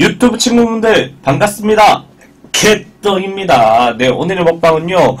유튜브 친구분들 반갑습니다. 개떡입니다. 네 오늘의 먹방은요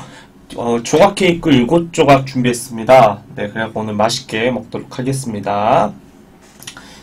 어, 조각 케이크 7조각 준비했습니다. 네 그래서 오늘 맛있게 먹도록 하겠습니다.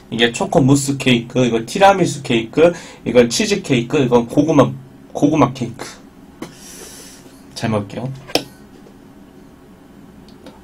이게 초코 무스 케이크, 이건 티라미수 케이크, 이건 치즈 케이크, 이건 고구마 고구마 케이크. 잘 먹을게요.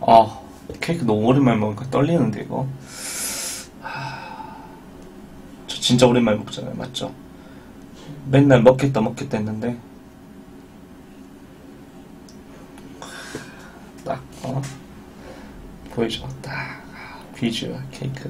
아 케이크 너무 오랜만에 먹으니까 떨리는데 이거. 저 진짜 오랜만에 먹잖아요, 맞죠? 맨날 먹겠다 먹겠다 했는데 딱 어? 보여줘 딱 비주얼 케이크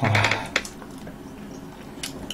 아,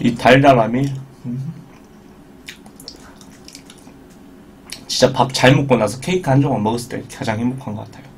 이 달달함이 음. 진짜 밥 잘 먹고 나서 케이크 한 조각 먹었을 때 가장 행복한 것 같아요.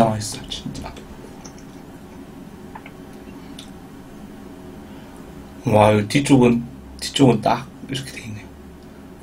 진짜 맛있어요, 진짜. 와, 이 뒤쪽은, 뒤쪽은 딱 이렇게 돼 있네요.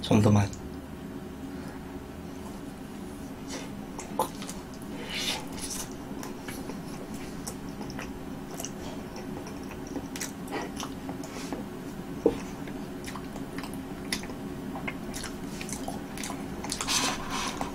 정도만.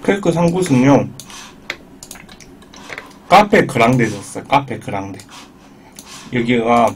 케이크 상구는요 카페 그랑데 줬어요. 카페 그랑데. 여기가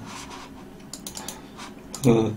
그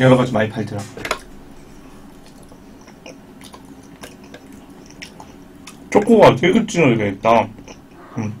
여러 가지 많이 팔더라고요. 초코가 되게 진하게 있다. 음.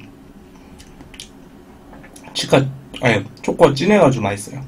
치카 아니 초코가 진해가지고 맛있어요.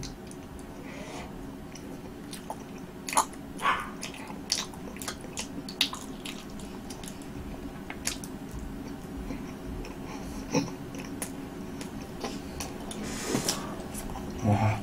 와.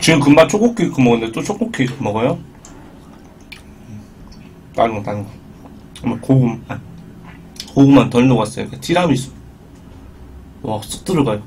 지금 금방 초코 케이크 먹었는데 또 초코 케이크 먹어요? 다른 거, 다른 거. 고구마, 아, 고구마 덜 녹았어요. 그 티라미수. 와, 쏙 들어가요.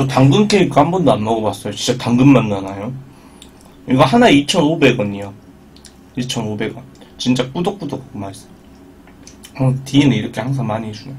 저 당근 케이크 한 번도 안 먹어봤어요. 진짜 당근 맛 나나요? 이거 하나에 2,500원이요. 2,500원. 진짜 꾸덕꾸덕 맛있어요. 어, 뒤에는 이렇게 항상 많이 해주네.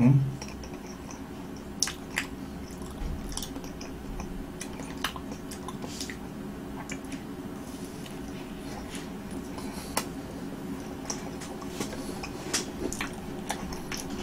음?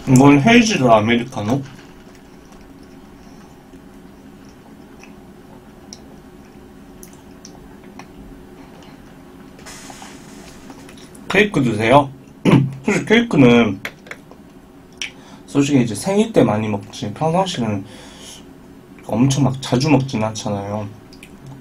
이건 헤이즐 아메리카노? 케이크 드세요? 솔직히 케이크는 솔직히 이제 생일 때 많이 먹지 평상시는 엄청 막 자주 먹진 않잖아요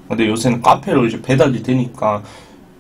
근데 요새는 카페로 이제 배달이 되니까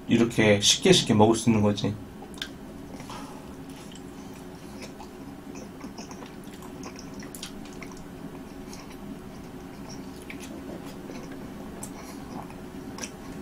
이렇게 쉽게 쉽게 먹을 수 있는 거지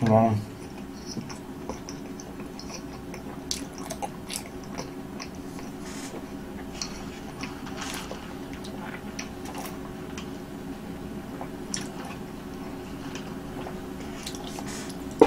와.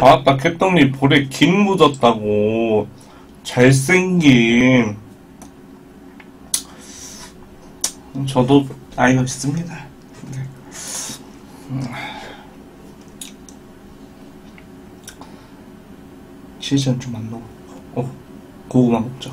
아까 캣떡님 볼에 김 묻었다고 잘생김 저도 나이가 있습니다 네. 치즈는 좀안 넣어 어? 고구마 먹자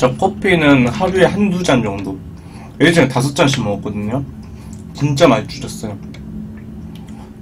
저 커피는 하루에 한두 잔 정도. 예전에 다섯 잔씩 먹었거든요. 진짜 많이 줄였어요.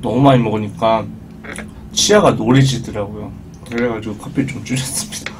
너무 많이 먹으니까 치아가 노래지더라고요. 그래가지고 커피 좀 줄였습니다.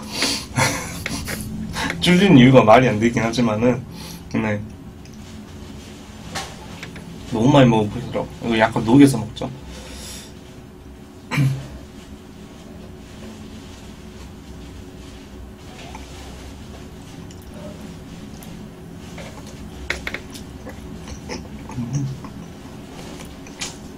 줄인 이유가 말이 안 되긴 하지만은, 네. 너무 많이 먹어보더라고. 이거 약간 녹여서 먹죠.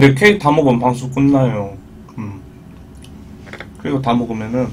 근데 케이크 다 먹으면 방송 끝나요. 음. 그리고 다 먹으면은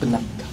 끝납니다.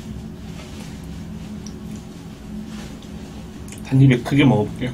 한 입에 크게 먹어볼게요.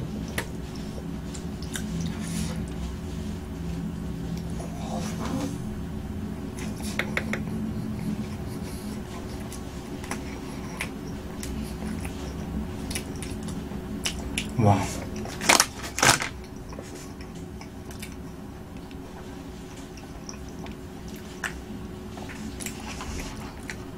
와.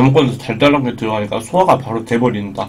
나서 달달한 게 들어가니까 소화가 바로 돼버린다.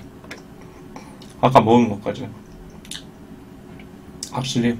아까 먹은 것까지. 확실히.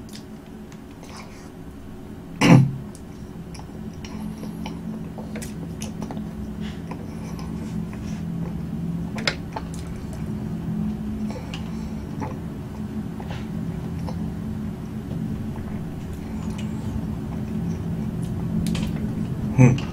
치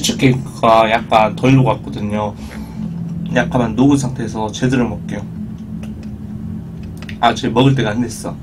즈케이크가 약간 덜 녹았거든요. 약간 녹은 상태에서 제대로 먹게요. 아, 제 먹을 때가 안 됐어.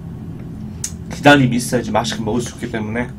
기다림이 있어야지 맛있게 먹을 수 있기 때문에.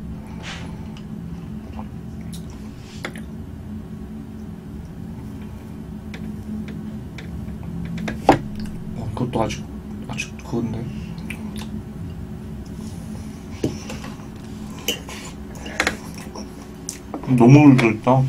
어, 그것도 아직, 아직 그건데. 너무 맛있다.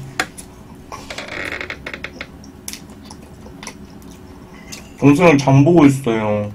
동생은 장 보고 있어요.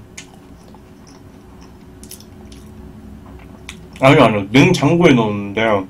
아니, 아니요. 냉장고에 넣었는데,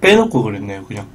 빼놓고 그랬네요, 그냥.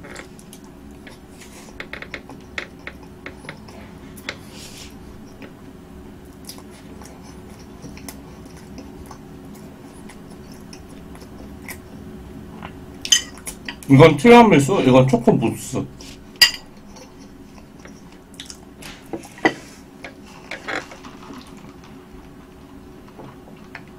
이건 티라미수, 이건 초코 무스.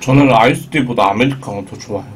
저는 아이스티보다 아메리카노가 더 좋아요.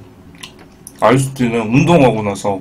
아이스티는 운동하고 나서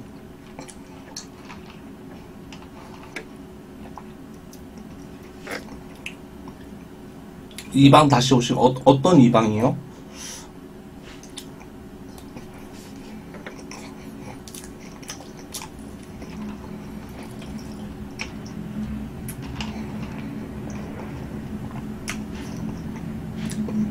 이방 다시 오시고 어, 어떤 이 방이요?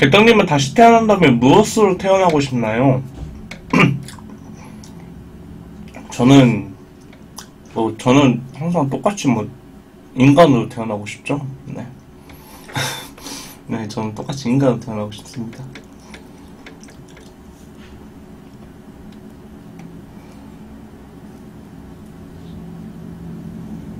개떡님은 다시 태어난다면 무엇으로 태어나고 싶나요? 저는 뭐 저는 항상 똑같이 뭐 인간으로 태어나고 싶죠. 네. 네, 저는 똑같이 인간으로 태어나고 싶습니다.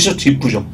티셔츠 이쁘죠?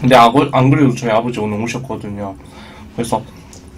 근데 아버, 안 그래도 저희 아버지 오늘 오셨거든요. 그래서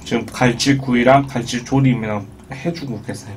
지금 갈치구이랑 갈치 조림이랑 해주고 계세요.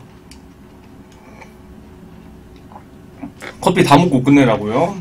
커피 다 먹고 끝내라고요?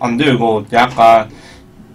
안 돼요, 이거 약간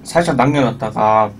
살짝 남겨놨다가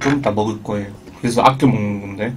좀 이따 먹을 거예요. 그래서 아껴 먹는 건데.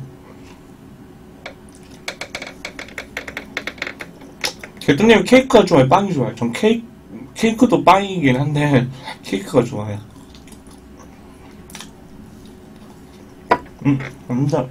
개뚜님 케이크가 좋아요? 빵이 좋아요? 전 케이크, 케이크도 빵이긴 한데 케이크가 좋아요. 음, 감사.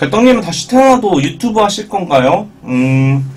개떡님은 다시 태어나도 유튜브 하실 건가요? 음,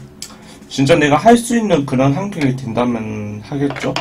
진짜 내가 할 수 있는 그런 환경이 된다면 하겠죠?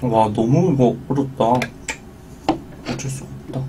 와, 너무 이거 어렵다. 어쩔 수가 없다.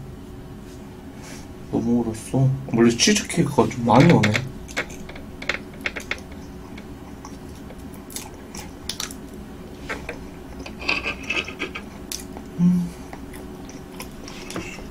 너무 어렵어. 원래 치즈케이크가 좀 많이 오네.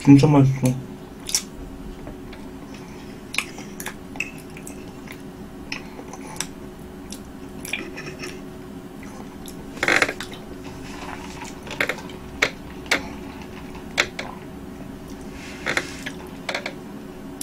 진짜 맛있어.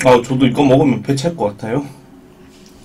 아, 저도 이거 먹으면 배찰 것 같아요.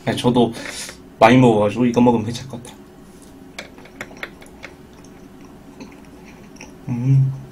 네, 저도 많이 먹어가지고 이거 먹으면 배찰 것 같아요. 음,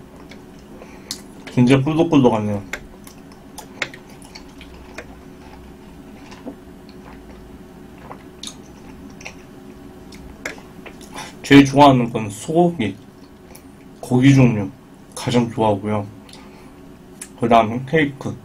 진짜 꿀덕꿀덕하네요. 제일 좋아하는 건 소고기, 고기 종류 가장 좋아하고요. 그 다음 케이크,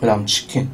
그 다음 치킨.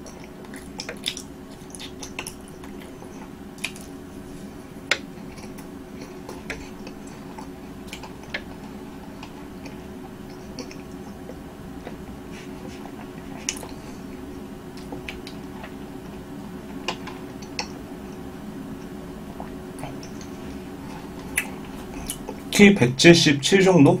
키 177 정도?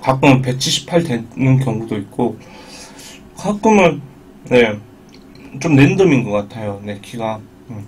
가끔은 178 되는 경우도 있고, 가끔은, 네, 좀 랜덤인 것 같아요. 네, 키가. 음.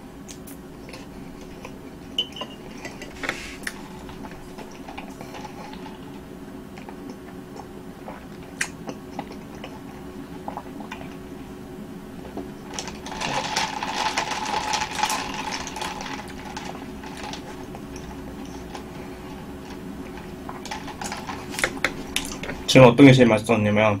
지금 어떤 게 제일 맛있었냐면,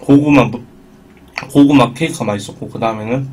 고구마, 무- 고구마 케이크가 맛있었고, 그 다음에는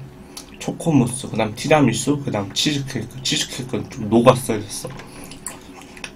초코 무스, 그 다음 티라미수, 그 다음 치즈케이크. 치즈케이크는 좀 녹았어야 됐어.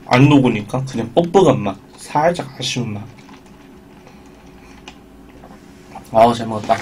안 녹으니까 그냥 뻑뻑한 맛. 살짝 아쉬운 맛. 아우, 잘 먹었다.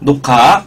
녹화